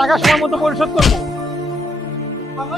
টাকা সময় মতো পরিশোধ করব।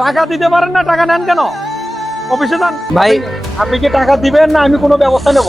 টাকা দিতে পারেন না টাকা নেন কেন? অফিসে যান। ভাই। আপনি কি টাকা দিবেন না আমি কোনো ব্যবস্থা নেব?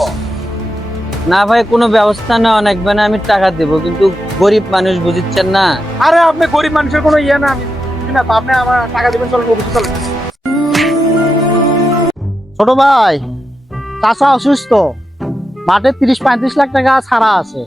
না ভাই কোনো ব্যবস্থা নেওয়া লাগবে না আমি টাকা দেবো কিন্তু গরিব মানুষ বুঝিচ্ছেন না। আরে আপনি গরিব মানুষের কোনো ইয়ে না আমি না আপনি আমার টাকা দিবেন চলেন অফিসে চলেন। ছোট ভাই চাষা অসুস্থ। মাঠে তিরিশ পঁয়ত্রিশ লাখ টাকা ছাড়া আছে।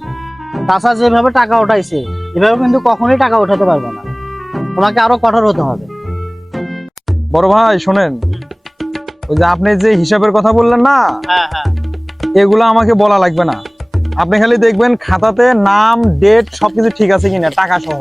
চাষা যেভাবে টাকা উঠাইছে এভাবে কিন্তু কখনোই টাকা উঠাতে পারব না। তোমাকে আরও কঠোর হতে হবে। বড় ভাই শোনেন। ওই যে আপনি যে হিসাবের কথা বললেন না হ্যাঁ হ্যাঁ। এগুলো আমাকে বলা লাগবে না। আপনি খালি দেখবেন খাতাতে নাম ডেট সবকিছু ঠিক আছে কিনা টাকা সহ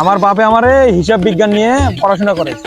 আমার বাপে আমারে হিসাব বিজ্ঞান নিয়ে পড়াশোনা করেছে।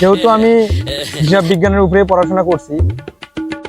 যেহেতু আমি হিসাব বিজ্ঞানের উপরে পড়াশোনা করছি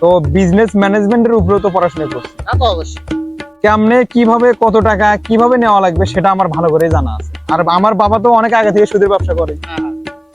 তো বিজনেস ম্যানেজমেন্টের উপরেও তো পড়াশোনা করছি। তা তো অবশ্যই। কেমনে কীভাবে কত টাকা কীভাবে নেওয়া লাগবে সেটা আমার ভালো করে জানা আছে। আর আমার বাবা তো অনেক আগে থেকে সুদের ব্যবসা করে।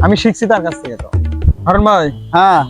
আমি শিখছি তার কাছ থেকে তো। হারুন ভাই হ্যাঁ।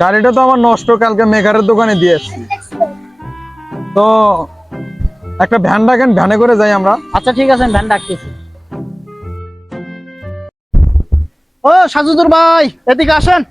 গাড়িটা তো আমার নষ্ট কালকে মেকারের দোকানে দিয়ে এসছি। তো একটা ভ্যান ডাকেন ভ্যানে করে যাই আমরা। আচ্ছা ঠিক আছে ভ্যান ডাকতেছি। ও সাজুদুর ভাই এদিকে আসেন।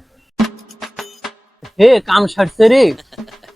হে কাম সারছে রে।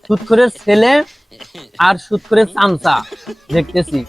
সুৎখরের ছেলে আর সুৎখরের চামচা দেখতেছি।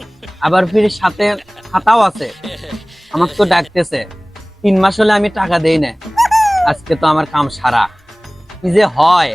আবার ফির সাথে খাতাও আছে। আমার তো ডাকতেছে, তিন মাস হলে আমি টাকা দেই না। আজকে তো আমার কাম সারা। কি যে হয়?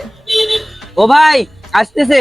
ও ভাই, আসতেছে।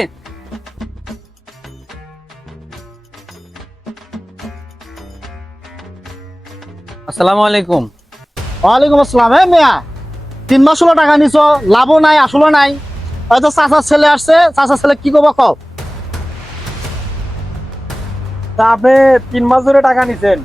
আসসালামু আলাইকুম। ওয়ালাইকুম আসসালাম। হ্যাঁ মিয়া, তিন মাস হলো টাকা নিছো, লাভও নাই আসলে নাই। হয়তো চাচার ছেলে আসছে চাচার ছেলে কি করব কও? তা আপনি তিন মাস ধরে টাকা নিছেন।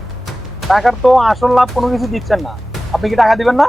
টাকার তো আসল লাভ কোনো কিছু দিচ্ছেন না। আপনি কি টাকা দিবেন না?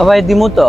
ভাই দিমু তো।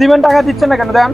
দিবেন টাকা দিচ্ছেন না কেন? দেন।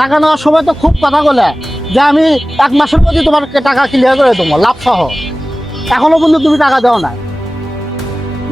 টাকা নেওয়ার সময় তো খুব কথা বলে যে আমি এক মাসের মধ্যে তোমার টাকা ক্লিয়ার করে দেবো লাভ সহ এখনও কিন্তু তুমি টাকা দেও না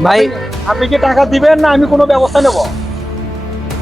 ভাই আপনি কি টাকা দিবেন না আমি কোনো ব্যবস্থা নেব?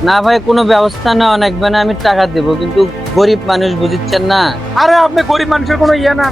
না ভাই, কোনো ব্যবস্থা নেওয়া লাগবে না আমি টাকা দেবো, কিন্তু গরিব মানুষ বুঝিচ্ছেন না। আরে আপনি গরিব মানুষের কোনো ইয়ে না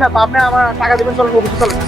না, আপনি আমার টাকা দিবেন, চলেন, অফিসে চলেন।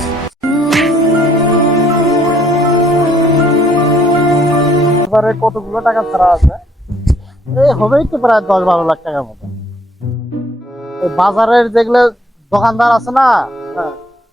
কতগুলো টাকা ছাড়া আছে? এই হবেই তো প্রায় দশ বারো লাখ টাকার মতো। বাজারের যেগুলো দোকানদার আছে না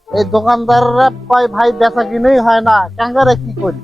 এই দোকানদাররা কয়, ভাই, বেচা কিনেই হয় না। ক্যাঙ্গারে কি করি?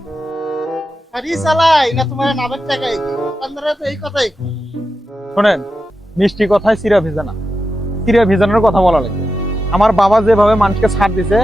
গাড়ি চালাই না তোমার নামের টাকাই দোকানদাররা তো এই কথাই। শোনেন, মিষ্টি কথায় সিরা ভিজানা সিরা ভিজানোর কথা বলা লাগে। আমার বাবা যেভাবে মানুষকে ছাড় দিছে,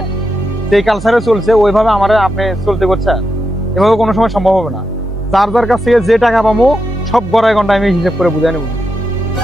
সেই কালচারে চলছে, ওইভাবে আমার আপনি চলতে করছেন এভাবে কোনো সময় সম্ভব হবে না। যার যার কাছ থেকে যে টাকা পাবো সব গড়ায় ঘণ্টা আমি হিসেব করে বুঝাই নেব।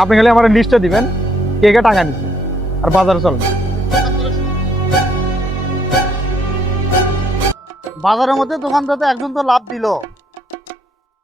আপনি খালি আমার লিস্টটা দিবেন, কে কে টাকা নিচ্ছে আর বাজারে চলবে বাজারের মধ্যে দোকানদার একজন তো লাভ দিল।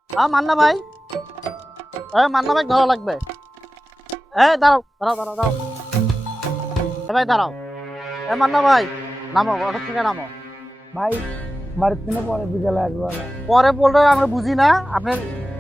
হ্যাঁ মান্না ভাই। হ্যাঁ মান্না ভাই ধরা লাগবে। এই দাঁড়াও দাঁড়াও দাঁড়াও দাঁড়াও। এ ভাই দাঁড়াও। এ মান্না ভাই নামো অটো থেকে নামো। ভাই বাড়ির থেকে পরে বিকেলে একবার পরে বললে আমরা বুঝি না আপনি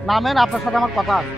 নামেন আপনার সাথে আমার কথা আছে।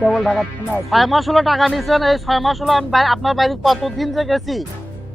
কেবল টাকা ছয় মাস হলো টাকা নিয়েছেন এই ছয় মাস হলো আমি আপনার বাড়ি কতদিন যে গেছি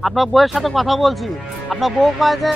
আপনার বউয়ের সাথে কথা বলছি আপনার বউ কয় যে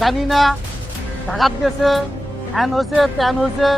জানি না। ঢাকাত গেছে হ্যান হয়েছে ত্যান হয়েছে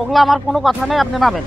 ওগুলো আমার কোনো কথা নেই আপনি নামেন।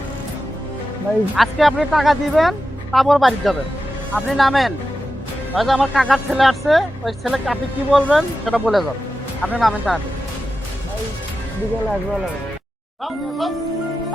আজকে আপনি টাকা দিবেন তারপর বাড়ি যাবেন। আপনি নামেন। হয়তো আমার কাকার ছেলে আসছে ওই ছেলেকে আপনি কি বলবেন সেটা বলে যান। আপনি নামেন তাড়াতাড়ি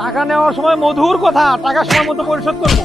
টাকা নেওয়ার সময় মধুর কথা টাকা সময় মতো পরিশোধ করব।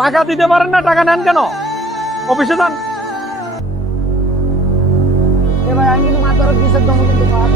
টাকা দিতে পারেন না টাকা নেন কেন? অফিসে যান।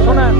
শোনেন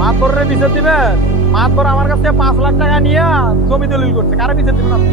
মাতবরের বিচার দিবেন মাতবর আমার কাছে পাঁচ লাখ টাকা নিয়ে জমি দলিল করছে। কারে বিচার দিবেন আপনি?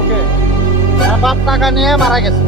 ওকে। বাপ টাকা নিয়ে মারা গেছে।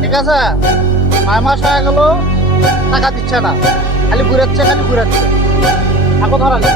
ঠিক আছে? ছয় মাস হয়ে গেল টাকা দিচ্ছে না। খালি ঘুরাচ্ছে খালি ঘুরাচ্ছে। এখন ধরালে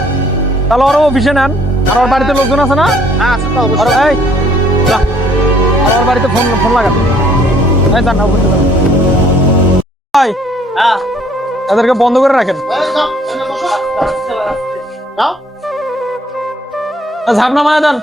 তাহলে ওর অফিসে নেন। আর ওর বাড়িতে লোকজন আছে না? হ্যাঁ আছে তো অবশ্যই। আর ওর বাড়িতে ফোন ফোন লাগাতে ভাই হ্যাঁ। এদেরকে বন্ধ করে রাখেন। ঝাপনা মায়া দেন।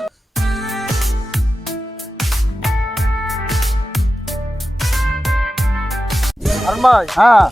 ভাই হ্যাঁ।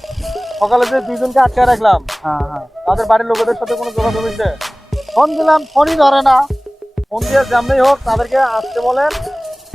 সকালে যে দুইজনকে আটকে রাখলাম হ্যাঁ হ্যাঁ। তাদের বাড়ির লোকেদের সাথে কোনো যোগাযোগ হয়েছে ফোন দিলাম ফোনই ধরে না। ফোন দিয়ে যেমনি হোক তাদেরকে আসতে বলেন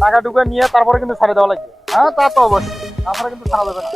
টাকা টুকা নিয়ে তারপরে কিন্তু ছাড়ে দেওয়া লাগবে। হ্যাঁ তা তো অবশ্যই। তারপরে কিন্তু ছাড়া দেবে না।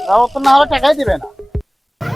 না হলে টাকাই দিবে না।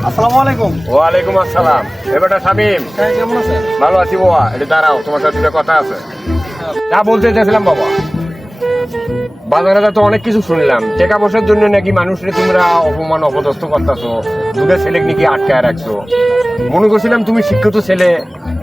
আসসালামু আলাইকুম। ওয়ালাইকুম আসসালাম। এবারটা শামিম। হ্যাঁ কেমন আছেন? ভালো আছি বাবা এটা দাঁড়াও তোমার সাথে কথা আছে। যা বলতে চাইছিলাম বাবা। বাজারে তো অনেক কিছু শুনলাম। টাকা পয়সার জন্য নাকি মানুষের তোমরা অপমান অপদস্থ করতেছো। দুটো ছেলে নাকি আটকায় রাখছো। মনে করছিলাম তুমি শিক্ষিত ছেলে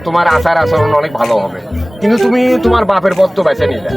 তোমার আচার আচরণ অনেক ভালো হবে। কিন্তু তুমি তোমার বাপের পথ তো বেছে নিলে।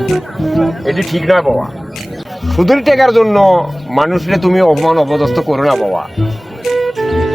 এটি ঠিক নয় বাবা। সুদের টাকার জন্য মানুষের তুমি অপমান, অপদস্থ করো না বাবা।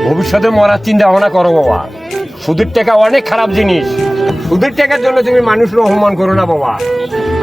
ভবিষ্যতে মরার চিন্তা ভাবনা করো বাবা। সুদের টাকা অনেক খারাপ জিনিস। সুদের টাকার জন্য তুমি মানুষের অপমান করো না বাবা।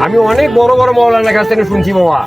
আমি অনেক বড় বড় মৌলানার কাছ থেকে শুনছি বাবা।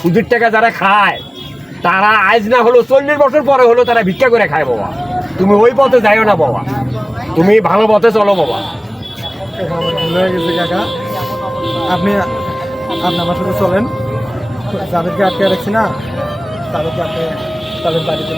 সুদের টাকা যারা খায়, তারা আজ না হলো চল্লিশ বছর পরে হলো তারা ভিক্ষা করে খায় বাবা। তুমি ওই পথে যাইও না বাবা। তুমি ভালো পথে চলো বাবা। আপনি আপনি আমার সাথে চলেন। যাদেরকে আটকে রাখছি না তাদেরকে আপনি তাদের বাড়িতে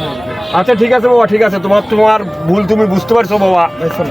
আচ্ছা ঠিক আছে বাবা ঠিক আছে। তোমার তোমার ভুল তুমি বুঝতে পারছ বাবা।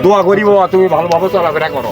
দোয়া করি বাবা তুমি ভালোভাবে চলাফেরা করো।